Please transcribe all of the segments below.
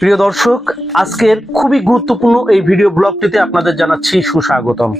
প্রিয় দর্শক, আজকের খুবই গুরুত্বপূর্ণ এই ভিডিও ব্লগটিতে আপনাদের জানাচ্ছি সুস্বাগতম।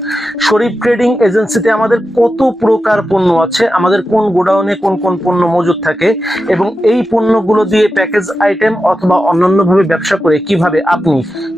শরীফ ট্রেডিং এজেন্সিতে আমাদের কত প্রকার পণ্য আছে, আমাদের কোন গোডাউনে কোন কোন পণ্য মজুদ থাকে এবং এই পণ্যগুলো দিয়ে প্যাকেজ আইটেম অথবা অন্যান্যভাবে ব্যবসা করে কীভাবে আপনি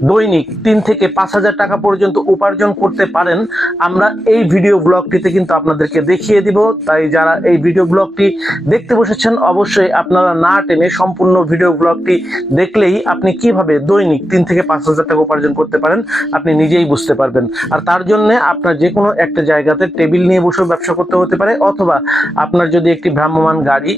দৈনিক তিন থেকে পাঁচ হাজার টাকা পর্যন্ত উপার্জন করতে পারেন, আমরা এই ভিডিও ব্লগটিতে কিন্তু আপনাদেরকে দেখিয়ে দিব। তাই যারা এই ভিডিও ব্লগটি দেখতে বসেছেন, অবশ্যই আপনারা না টেনে সম্পূর্ণ ভিডিও ব্লগটি দেখলেই আপনি কীভাবে দৈনিক তিন থেকে পাঁচ হাজার টাকা উপার্জন করতে পারেন, আপনি নিজেই বুঝতে পারবেন। আর তার জন্য আপনার যে কোনো একটা জায়গাতে টেবিল নিয়ে বসেও ব্যবসা করতে হতে পারে, অথবা আপনার যদি একটি ভ্রাম্যমান গাড়ি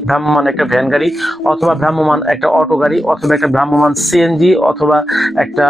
ভ্রাম্যমান একটা ভ্যান গাড়ি, অথবা ভ্রাম্যমান একটা অটো গাড়ি, অথবা একটা ভ্রাম্যমান সিএনজি অথবা একটা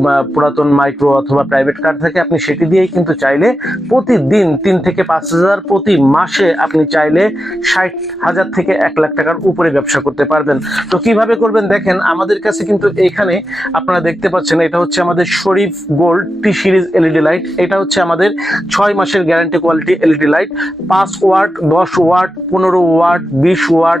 পুরাতন মাইক্রো অথবা প্রাইভেট কার থাকে, আপনি সেটি দিয়েই কিন্তু চাইলে প্রতিদিন তিন থেকে পাঁচ হাজার প্রতি মাসে আপনি চাইলে ষাট হাজার থেকে এক লাখ টাকার উপরে ব্যবসা করতে পারবেন। তো কীভাবে করবেন? দেখেন, আমাদের কাছে কিন্তু এখানে আপনারা দেখতে পাচ্ছেন, এটা হচ্ছে আমাদের Sharif gold T series LED light. এটা হচ্ছে আমাদের ছয় মাসের গ্যারান্টি কোয়ালিটি এলইডি লাইট। পাঁচ ওয়াট, দশ ওয়াট, পনেরো ওয়াট, বিশ ওয়াট,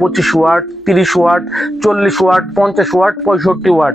পঁচিশ ওয়াট, তিরিশ ওয়াট, চল্লিশ ওয়াট, পঞ্চাশ ওয়াট, পঁয়ষট্টি ওয়াট।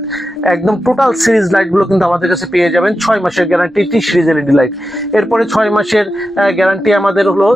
একদম টোটাল সিরিজ লাইটগুলো কিন্তু আমাদের কাছে পেয়ে যাবেন ছয় মাসের guarantee T series LED light. এরপরে ছয় মাসের গ্যারান্টি আমাদের হলো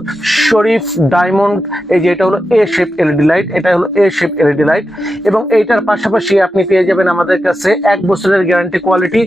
শরীফ ডায়মন্ড, এই যে এটা হলো এ শেপ এলইডি লাইট এটা হলো এ শেপ এলইডি লাইট এবং এইটার পাশাপাশি আপনি পেয়ে যাবেন আমাদের কাছে এক বছরের guarantee quality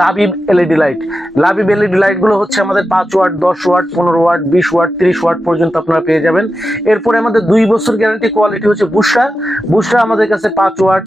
Labib LED light Labib LED লাইটগুলো হচ্ছে আমাদের পাঁচ ওয়াট, দশ ওয়াট, পনেরো ওয়াট, বিশ ওয়াট, তিরিশ ওয়াট পর্যন্ত আপনারা পেয়ে যাবেন। এরপরে আমাদের দুই বছর গ্যারান্টি কোয়ালিটি হচ্ছে বুশরা বুশরা আমাদের কাছে পাঁচ ওয়াট,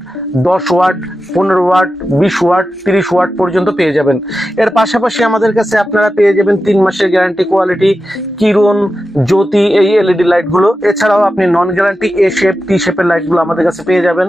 দশ ওয়াট, পনেরো ওয়াট, বিশ ওয়াট, তিরিশ ওয়াট পর্যন্ত পেয়ে যাবেন। এর পাশাপাশি আমাদের কাছে আপনারা পেয়ে যাবেন তিন মাসের গ্যারান্টি কোয়ালিটি কিরণ জ্যোতি এই এলইডি লাইটগুলো এছাড়াও আপনি নন গ্যারান্টি এ শেপ টি শেপের লাইটগুলো আমাদের কাছে পেয়ে যাবেন।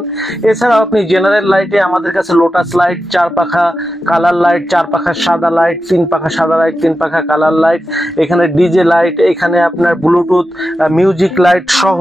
এছাড়াও আপনি জেনারেল লাইটে আমাদের কাছে লোটাস লাইট চার পাখা কালার লাইট চার পাখা সাদা লাইট তিন পাখা সাদা লাইট তিন পাখা কালার লাইট এখানে ডিজে লাইট এখানে আপনার ব্লুটুথ মিউজিক লাইট সহ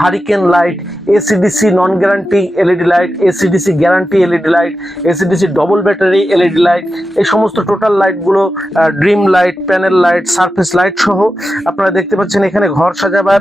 hurricane light AC DC non guarantee LED light AC DC guarantee LED light AC DC double battery LED light এই সমস্ত টোটাল লাইটগুলো dream light panel light surface light সহ আপনারা দেখতে পাচ্ছেন এখানে ঘর সাজাবার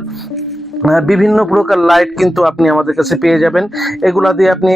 বিভিন্ন প্রকার লাইট কিন্তু আপনি আমাদের কাছে পেয়ে যাবেন। এগুলা দিয়ে আপনি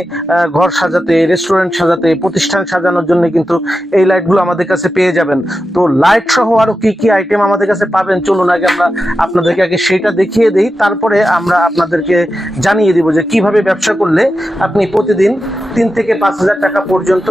ঘর সাজাতে রেস্টুরেন্ট সাজাতে, প্রতিষ্ঠান সাজানোর জন্য কিন্তু এই লাইটগুলো আমাদের কাছে পেয়ে যাবেন। তো লাইট সহ আরও কি কি আইটেম আমাদের কাছে পাবেন? চলুন আগে আমরা আপনাদেরকে আগে সেইটা দেখিয়ে দিই। তারপরে আমরা আপনাদেরকে জানিয়ে দিব যে কীভাবে ব্যবসা করলে আপনি প্রতিদিন তিন থেকে পাঁচ হাজার টাকা পর্যন্ত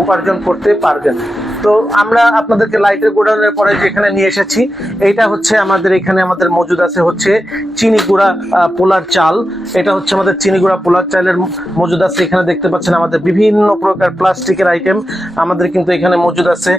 উপার্জন করতে পারবেন। তো আমরা আপনাদেরকে লাইটের গোডাউনের পরে যেখানে নিয়ে এসেছি, এইটা হচ্ছে আমাদের, এখানে আমাদের মজুদ আছে হচ্ছে চিনি গুঁড়া আহ, পোলার চাল। এটা হচ্ছে আমাদের চিনি গুঁড়া পোলার চালের মজুদ আছে। এখানে দেখতে পাচ্ছেন আমাদের বিভিন্ন প্রকার প্লাস্টিকের আইটেম আমাদের কিন্তু এখানে মজুদ আছে।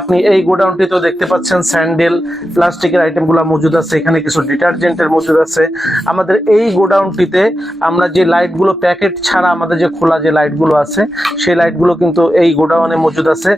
আপনি এই গোডাউনটিতেও দেখতে পাচ্ছেন স্যান্ডেল প্লাস্টিকের আইটেমগুলো মজুদ আছে। এখানে কিছু ডিটারজেন্টের মজুদ আছে। আমাদের এই গোডাউনটিতে আমরা যে লাইটগুলো প্যাকেট ছাড়া আমাদের যে খোলা যে লাইটগুলো আছে সেই লাইটগুলো কিন্তু এই গোডাউনে মজুদ আছে।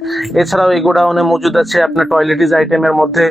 এছাড়াও এই গোডাউনে মজুদ আছে আপনার টয়লেটিজ আইটেমের মধ্যে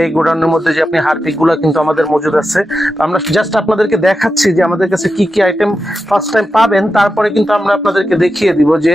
এই গোডাউনের মধ্যে যে আপনি হারপিকগুলো কিন্তু আমাদের মজুদ আছে। আমরা আপনাদেরকে দেখাচ্ছি যে আমাদের কাছে কি কি আইটেম ফার্স্ট টাইম পাবেন। তারপরে কিন্তু আমরা আপনাদেরকে দেখিয়ে দিব যে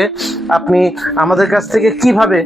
আপনি আমাদের কাছ থেকে কীভাবে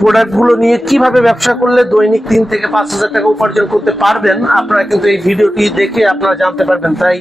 প্রোডাক্টগুলো নিয়ে কীভাবে ব্যবসা করলে দৈনিক তিন থেকে পাঁচ হাজার টাকা উপার্জন করতে পারবেন। আপনারা কিন্তু এই ভিডিওটি দেখে আপনারা জানতে পারবেন। তাই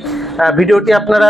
ভিডিওটি আপনারা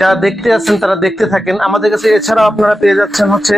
যারা দেখতে আছেন তারা দেখতে থাকেন। আমাদের কাছে এছাড়াও আপনারা পেয়ে যাচ্ছেন হচ্ছে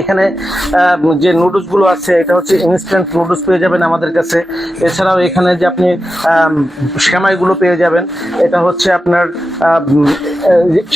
এখানে যে নুডলসগুলো আছে এটা হচ্ছে ইনস্ট্যান্ট নুডলস পেয়ে যাবেন আমাদের কাছে। এছাড়াও এখানে যে আপনি আম, সেমাইগুলো পেয়ে যাবেন এটা হচ্ছে আপনার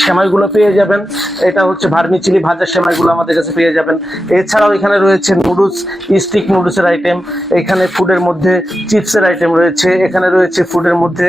সেমাইগুলো পেয়ে যাবেন এটা হচ্ছে ভার্মিচিলি ভাজা সেমাইগুলো আমাদের কাছে পেয়ে যাবেন। এছাড়াও এখানে রয়েছে নুডলস স্টিক নুডলসের আইটেম এখানে ফুডের মধ্যে চিপসের আইটেম রয়েছে এখানে রয়েছে ফুডের মধ্যে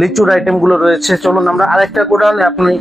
লিচুর আইটেমগুলো রয়েছে। চলুন আমরা আরেকটা গোডাউনে আপনি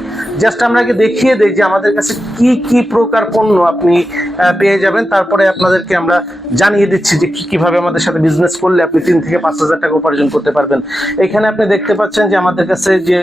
জাস্ট আপনাকে দেখিয়ে দেই যে আমাদের কাছে কি কি প্রকার পণ্য আপনি আহ, পেয়ে যাবেন। তারপরে আপনাদেরকে আমরা জানিয়ে দিচ্ছি যে কি কীভাবে আমাদের সাথে বিজনেস করলে আপনি তিন থেকে পাঁচ হাজার টাকা উপার্জন করতে পারবেন। এখানে আপনি দেখতে পাচ্ছেন যে আমাদের কাছে যে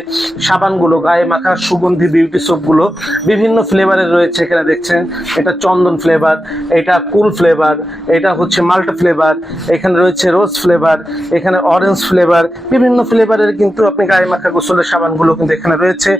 সাবানগুলো গায়ে মাখা সুগন্ধি বিউটি সোপগুলো বিভিন্ন ফ্লেভারের রয়েছে। এখানে দেখছেন এটা চন্দন ফ্লেভার এটা কুল ফ্লেভার এটা হচ্ছে মাল্টা ফ্লেভার এখানে রয়েছে রোজ ফ্লেভার এখানে অরেঞ্জ ফ্লেভার বিভিন্ন ফ্লেভারের কিন্তু আপনি গায়ে মাখা গোসলের সাবানগুলো কিন্তু এখানে রয়েছে।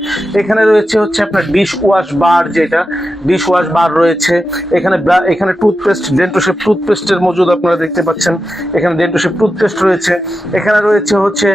এখানে রয়েছে হচ্ছে আপনার ডিশ ওয়াশ বার যেটা ডিশ ওয়াশ বার রয়েছে। এখানে এখানে টুথপেস্ট ডেন্টোশেপ টুথপেস্টের মজুদ আপনারা দেখতে পাচ্ছেন। এখানে ডেন্টোশেপ টুথপেস্ট রয়েছে। এখানে রয়েছে হচ্ছে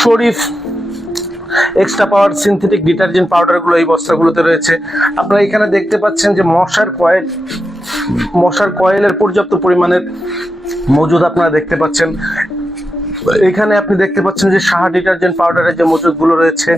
Sharif extra power synthetic detergent পাউডারগুলো এই বস্তাগুলোতে রয়েছে। আপনারা এখানে দেখতে পাচ্ছেন যে মশার কয়েল, মশার কয়েলের পর্যাপ্ত পরিমাণের মজুদ আপনারা দেখতে পাচ্ছেন। এখানে আপনি দেখতে পাচ্ছেন যে সাহা ডিটারজেন্ট পাউডারের যে মজুদগুলো রয়েছে,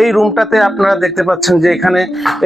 এই রুমটাতে আপনারা দেখতে পাচ্ছেন যে এখানে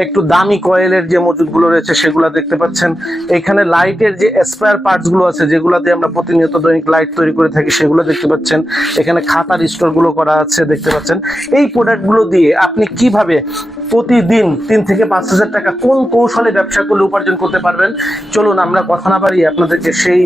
একটু দামি কয়েলের যে মজুদগুলো রয়েছে সেগুলো দেখতে পাচ্ছেন। এখানে লাইটের যে স্পেয়ার পার্টসগুলো আছে, যেগুলো দিয়ে আমরা প্রতিনিয়ত দৈনিক লাইট তৈরি করে থাকি, সেগুলো দেখতে পাচ্ছেন। এখানে খাতার স্টোরগুলো করা আছে, দেখতে পাচ্ছেন। এই প্রোডাক্টগুলো দিয়ে আপনি কীভাবে প্রতিদিন তিন থেকে পাঁচ হাজার টাকা কোন কৌশলে ব্যবসা করলে উপার্জন করতে পারবেন? চলুন আমরা কথা না পারি আপনাদেরকে সেই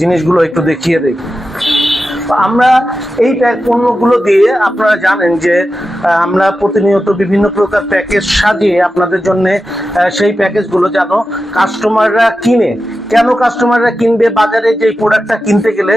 জিনিসগুলো একটু দেখিয়ে দিই। আমরা এই পণ্যগুলো দিয়ে আপনারা জানেন যে আমরা প্রতিনিয়ত বিভিন্ন প্রকার প্যাকেজ সাজিয়ে আপনাদের জন্য সেই প্যাকেজগুলো যেন কাস্টমাররা কিনে, কেন কাস্টমাররা কিনবে, বাজারে যে প্রোডাক্টটা কিনতে গেলে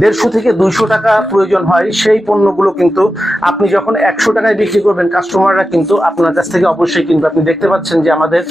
দেড়শো থেকে দুইশো টাকা প্রয়োজন হয়, সেই পণ্যগুলো কিন্তু আপনি যখন একশো টাকায় বিক্রি করবেন, কাস্টমাররা কিন্তু আপনার কাছ থেকে অবশ্যই কিনবে। আপনি দেখতে পাচ্ছেন যে আমাদের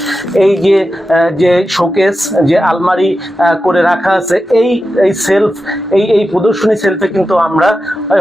এই যে যে শোকেস যে আলমারি করে রাখা আছে, এই এই সেলফ এই এই প্রদর্শনী সেলফে কিন্তু আমরা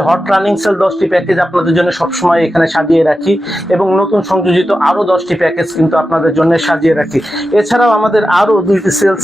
হট রানিং সেল দশটি প্যাকেজ আপনাদের জন্য সবসময় এখানে সাজিয়ে রাখি এবং নতুন সংযোজিত আরও দশটি প্যাকেজ কিন্তু আপনাদের জন্য সাজিয়ে রাখি। এছাড়াও আমাদের আরও দুইটি সেলস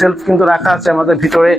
সেলফ কিন্তু রাখা আছে আমাদের ভিতরে।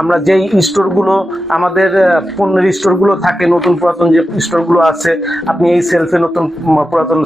আমরা যেই স্টোরগুলো আমাদের পণ্যের স্টোরগুলো থাকে, নতুন পুরাতন যে স্টোরগুলো আছে, আপনি এই সেলফে নতুন পুরাতন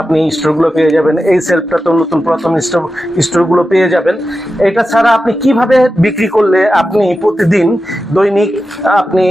আপনি স্টোরগুলো পেয়ে যাবেন। এই সেলফটা তো নতুন পুরাতন স্টোর স্টোরগুলো পেয়ে যাবেন। এটা ছাড়া আপনি কীভাবে বিক্রি করলে আপনি প্রতিদিন দৈনিক আপনি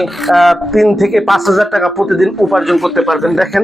তিন থেকে পাঁচ হাজার টাকা প্রতিদিন উপার্জন করতে পারবেন। দেখেন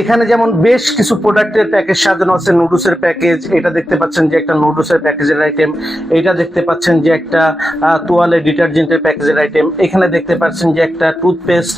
এখানে যেমন বেশ কিছু প্রোডাক্টের প্যাকেজ সাজানো আছে, নুডলসের প্যাকেজ, এটা দেখতে পাচ্ছেন যে একটা নুডলসের প্যাকেজের আইটেম এটা দেখতে পাচ্ছেন যে একটা তোয়ালে ডিটারজেন্টের প্যাকেজের আইটেম এখানে দেখতে পাচ্ছেন যে একটা টুথপেস্ট,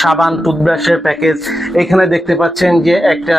সাবান, টুথব্রাশের প্যাকেজ, এখানে দেখতে পাচ্ছেন যে একটা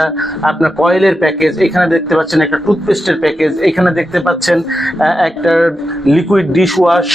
আপনার কয়েলের প্যাকেজ, এখানে দেখতে পাচ্ছেন একটা টুথপেস্টের প্যাকেজ, এখানে দেখতে পাচ্ছেন একটা লিকুইড ডিশ ওয়াশ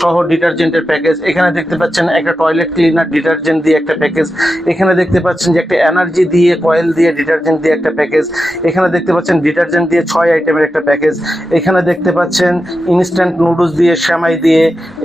সহ ডিটারজেন্টের প্যাকেজ, এখানে দেখতে পাচ্ছেন একটা টয়লেট ক্লিনার ডিটারজেন্ট দিয়ে একটা প্যাকেজ এখানে দেখতে পাচ্ছেন যে একটা এনার্জি দিয়ে কয়েল দিয়ে ডিটারজেন্ট দিয়ে একটা প্যাকেজ এখানে দেখতে পাচ্ছেন ডিটারজেন্ট দিয়ে ছয় আইটেমের একটা প্যাকেজ এখানে দেখতে পাচ্ছেন ইনস্ট্যান্ট নুডলস দিয়ে শ্যামাই দিয়ে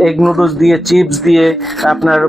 এগ নুডলস দিয়ে চিপস দিয়ে, আপনার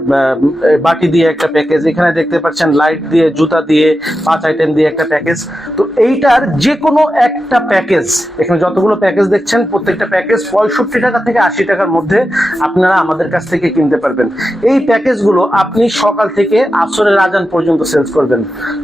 বাটি দিয়ে একটা প্যাকেজ এখানে দেখতে পাচ্ছেন লাইট দিয়ে, জুতা দিয়ে, পাঁচ আইটেম দিয়ে একটা প্যাকেজ তো এইটার যে কোনো একটা প্যাকেজ এখানে যতগুলো প্যাকেজ দেখছেন, প্রত্যেকটা প্যাকেজ পঁয়ষট্টি টাকা থেকে আশি টাকার মধ্যে আপনারা আমাদের কাছ থেকে কিনতে পারবেন। এই প্যাকেজগুলো আপনি সকাল থেকে আসরের আজান পর্যন্ত সেলস করবেন।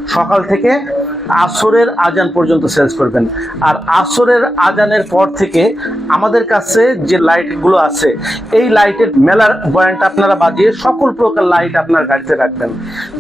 সকাল থেকে আসরের আজান পর্যন্ত সেলস করবেন। আর আসরের আজানের পর থেকে আমাদের কাছে যে লাইটগুলো আছে, এই লাইটের মেলার বয়ানটা আপনারা বাজিয়ে সকল প্রকার লাইট আপনার গাড়িতে রাখবেন।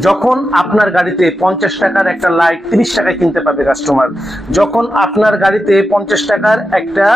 যখন আপনার গাড়িতে পঞ্চাশ টাকার একটা লাইট তিরিশ টাকায় কিনতে পাবে কাস্টমার যখন আপনার গাড়িতে পঞ্চাশ টাকার একটা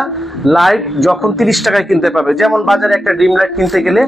লাইট যখন তিরিশ টাকায় কিনতে পাবে যেমন বাজারে একটা ড্রিম লাইট কিনতে গেলে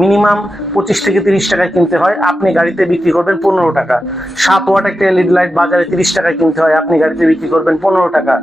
মিনিমাম পঁচিশ থেকে তিরিশ টাকায় কিনতে হয়, আপনি গাড়িতে বিক্রি করবেন পনেরো টাকা। সাত ওয়াট একটা এলইডি লাইট বাজারে তিরিশ টাকায় কিনতে হয়, আপনি গাড়িতে বিক্রি করবেন পনেরো টাকা।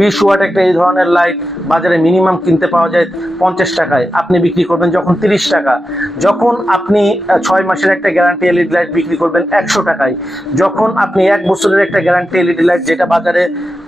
বিশ ওয়াট একটা এই ধরনের লাইট বাজারে মিনিমাম কিনতে পাওয়া যায় পঞ্চাশ টাকায়। আপনি বিক্রি করবেন যখন তিরিশ টাকা। যখন আপনি ছয় মাসের একটা গ্যারান্টি এলইডি লাইট বিক্রি করবেন একশো টাকায়। যখন আপনি এক বছরের একটা গ্যারান্টি এলইডি লাইট যেটা বাজারে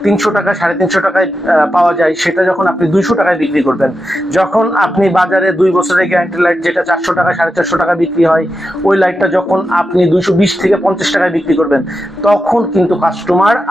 তিনশো টাকা, সাড়ে তিনশো টাকায় পাওয়া যায়, সেটা যখন আপনি দুইশো টাকায় বিক্রি করবেন। যখন আপনি বাজারে দুই বছরের গ্যারান্টি লাইট যেটা চারশো টাকা, সাড়ে চারশো টাকা বিক্রি হয়, ওই লাইটটা যখন আপনি দুইশো বিশ থেকে পঞ্চাশ টাকায় বিক্রি করবেন, তখন কিন্তু কাস্টমার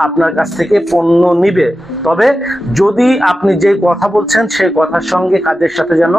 আপনার কাছ থেকে পণ্য নিবে। তবে যদি আপনি যে কথা বলছেন, সেই কথার সঙ্গে কাজের সাথে যেন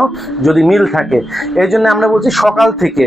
যদি মিল থাকে। এই জন্য আমরা বলছি সকাল থেকে,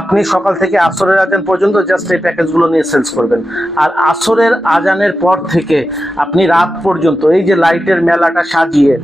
আপনি সকাল থেকে আসরের আজান পর্যন্ত জাস্ট এই প্যাকেজগুলো নিয়ে সেলস করবেন। আর আসরের আজানের পর থেকে আপনি রাত পর্যন্ত এই যে লাইটের মেলাটা সাজিয়ে,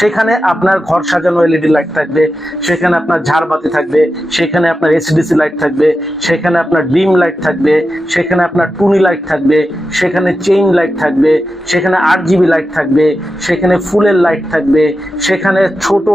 সেখানে আপনার ঘর সাজানো এলইডি লাইট থাকবে, সেখানে আপনার ঝাড়বাতি থাকবে, সেখানে আপনার এসিডিসি লাইট থাকবে, সেখানে আপনার ডিম লাইট থাকবে, সেখানে আপনার টুনি লাইট থাকবে, সেখানে চেইন লাইট থাকবে, সেখানে আট জিবি লাইট থাকবে, সেখানে ফুলের লাইট থাকবে, সেখানে ছোট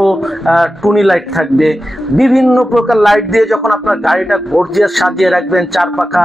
টুনি লাইট থাকবে। বিভিন্ন প্রকার লাইট দিয়ে যখন আপনার গাড়িটা গর্জিয়াস সাজিয়ে রাখবেন চার পাখা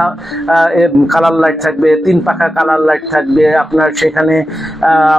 কালার লাইট থাকবে তিন পাখা কালার লাইট থাকবে, আপনার সেখানে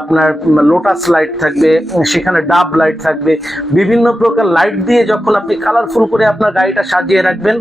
আপনার লোটাস লাইট থাকবে, সেখানে ডাব লাইট থাকবে। বিভিন্ন প্রকার লাইট দিয়ে যখন আপনি কালারফুল করে আপনার গাড়িটা সাজিয়ে রাখবেন,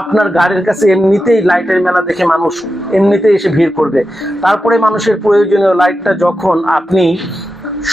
আপনার গাড়ির কাছে এমনিতেই লাইটের মেলা দেখে মানুষ এমনিতেই এসে ভিড় করবে। তারপরে মানুষের প্রয়োজনীয় লাইটটা যখন আপনি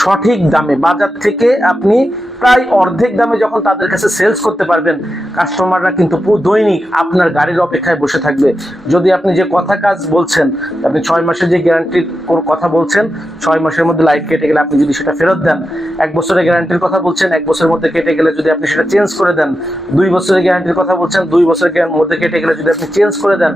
সঠিক দামে, বাজার থেকে আপনি প্রায় অর্ধেক দামে যখন তাদের কাছে সেলস করতে পারবেন কাস্টমাররা কিন্তু দৈনিক আপনার গাড়ির অপেক্ষায় বসে থাকবে। যদি আপনি যে কথা কাজ বলছেন, আপনি ছয় মাসের যে গ্যারান্টির কথা বলছেন, ছয় মাসের মধ্যে লাইট কেটে গেলে আপনি যদি সেটা ফেরত দেন, এক বছরের গ্যারান্টির কথা বলছেন, এক বছরের মধ্যে কেটে গেলে যদি আপনি সেটা চেঞ্জ করে দেন, দুই বছরের গ্যারান্টির কথা বলছেন, দুই বছরের মধ্যে কেটে গেলে যদি আপনি চেঞ্জ করে দেন,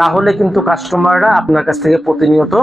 তাহলে কিন্তু কাস্টমাররা আপনার কাছ থেকে প্রতিনিয়ত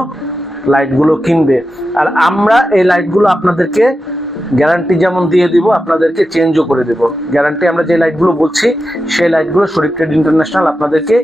লাইটগুলো কিনবে। আর আমরা এই লাইটগুলো আপনাদেরকে গ্যারান্টি যেমন দিয়ে দিব, আপনাদেরকে চেঞ্জও করে দেব। গ্যারান্টি আমরা যে লাইটগুলো বলছি, সেই লাইটগুলো শরীফ ট্রেড ইন্টারন্যাশনাল আপনাদেরকে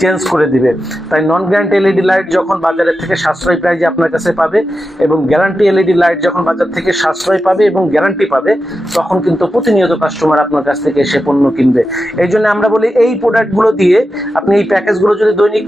চেঞ্জ করে দিবে। তাই নন গ্যারান্টি এলইডি লাইট যখন বাজারের থেকে সাশ্রয় প্রাইজে আপনার কাছে পাবে এবং গ্যারান্টি এলইডি লাইট যখন বাজার থেকে সাশ্রয় পাবে এবং গ্যারান্টি পাবে, তখন কিন্তু প্রতিনিয়ত কাস্টমার আপনার কাছ থেকে এসে পণ্য কিনবে। এই জন্য আমরা বলি এই প্রোডাক্টগুলো দিয়ে আপনি এই প্যাকেজগুলো যদি দৈনিক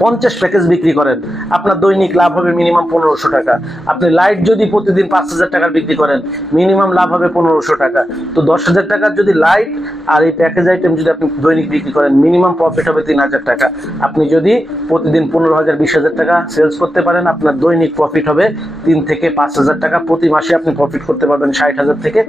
পঞ্চাশ প্যাকেজ বিক্রি করেন। আপনার দৈনিক লাভ হবে মিনিমাম পনেরোশো টাকা। আপনি লাইট যদি প্রতিদিন পাঁচ হাজার টাকার বিক্রি করেন মিনিমাম লাভ হবে পনেরোশো টাকা। তো দশ হাজার টাকার যদি লাইট আর এই প্যাকেজ আইটেম যদি আপনি দৈনিক বিক্রি করেন মিনিমাম প্রফিট হবে তিন হাজার টাকা। আপনি যদি প্রতিদিন পনেরো হাজার, বিশ হাজার টাকা সেলস করতে পারেন, আপনার দৈনিক প্রফিট হবে তিন থেকে পাঁচ হাজার টাকা। প্রতি মাসে আপনি প্রফিট করতে পারবেন ষাট হাজার থেকে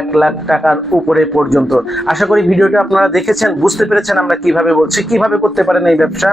এক লাখ টাকার উপরে পর্যন্ত। আশা করি ভিডিওটা আপনারা দেখেছেন, বুঝতে পেরেছেন আমরা কীভাবে বলছি, কীভাবে করতে পারেন এই ব্যবসা।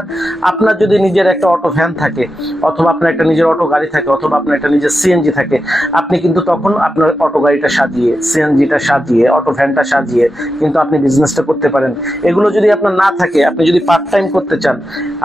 আপনার যদি নিজের একটা অটো ভ্যান থাকে, অথবা আপনার একটা নিজের অটো গাড়ি থাকে, অথবা আপনার একটা নিজের সিএনজি থাকে, আপনি কিন্তু তখন আপনার অটো গাড়িটা সাজিয়ে সিএনজিটা সাজিয়ে, অটো ভ্যানটা সাজিয়ে কিন্তু আপনি বিজনেসটা করতে পারেন। এগুলো যদি আপনার না থাকে, আপনি যদি পার্ট টাইম করতে চান,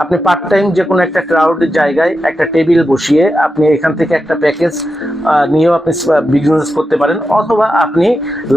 আপনি পার্ট টাইম যে কোনো একটা ক্রাউডের জায়গায় একটা টেবিল বসিয়ে আপনি এখান থেকে একটা প্যাকেজ নিয়েও আপনি বিজনেস করতে পারেন, অথবা আপনি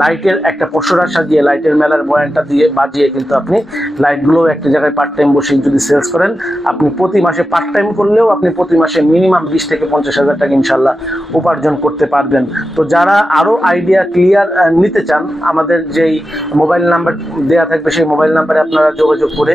লাইটের একটা পসরা সাজিয়ে লাইটের মেলার বয়ানটা দিয়ে বাজিয়ে কিন্তু আপনি লাইটগুলো একটা জায়গায় পার্ট টাইম বসে যদি সেলস করেন আপনি প্রতি মাসে পার্ট টাইম করলেও আপনি প্রতি মাসে মিনিমাম বিশ থেকে পঞ্চাশ হাজার টাকা ইনশাল্লাহ উপার্জন করতে পারবেন। তো যারা আরও আইডিয়া ক্লিয়ার নিতে চান, আমাদের যেই মোবাইল নাম্বার দেওয়া থাকবে সেই মোবাইল নাম্বারে আপনারা যোগাযোগ করে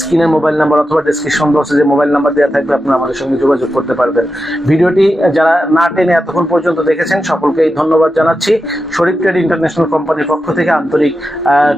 স্ক্রিনের মোবাইল নাম্বার অথবা ডেসক্রিপশন বক্সে যে মোবাইল নাম্বার দেওয়া থাকবে, আপনারা আমাদের সঙ্গে যোগাযোগ করতে পারবেন। ভিডিওটি যারা না টেনে এতক্ষণ পর্যন্ত দেখেছেন, সকলকেই ধন্যবাদ জানাচ্ছি। শরীফ ট্রেড ইন্টারন্যাশনাল কোম্পানির পক্ষ থেকে আন্তরিক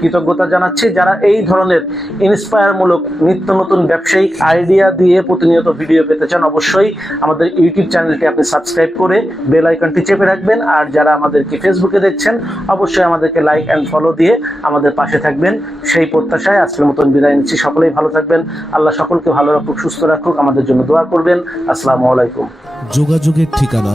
কৃতজ্ঞতা জানাচ্ছি। যারা এই ধরনের ইন্সপায়ারমূলক নিত্য নতুন ব্যবসায়িক আইডিয়া দিয়ে প্রতিনিয়ত ভিডিও পেতে চান, অবশ্যই আমাদের ইউটিউব চ্যানেলটি আপনি সাবস্ক্রাইব করে বেল আইকনটি চেপে রাখবেন। আর যারা আমাদেরকে ফেসবুকে দেখছেন, অবশ্যই আমাদেরকে লাইক অ্যান্ড ফলো দিয়ে আমাদের পাশে থাকবেন। সেই প্রত্যাশায় আজকের মতন বিদায় নিচ্ছি। সকলেই ভালো থাকবেন। আল্লাহ সকলকে ভালো রাখুক, সুস্থ রাখুক। আমাদের জন্য দোয়া করবেন। আসসালামু আলাইকুম। যোগাযোগের ঠিকানা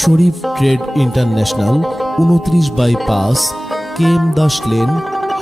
শরীফ ট্রেড ইন্টারন্যাশনাল, উনত্রিশ বাই পাঁচ K M Das lane,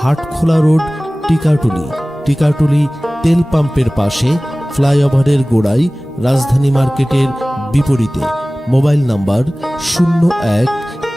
Hatkhola road, Tikatuli. Tikatuli তেল পাম্পের পাশে, ফ্লাইওভারের গোড়ায়, রাজধানী মার্কেটের বিপরীতে। মোবাইল নাম্বার শূন্য এক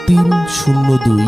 তিন শূন্য দুই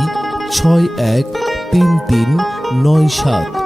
ছয় এক তিন তিন নয় সাত।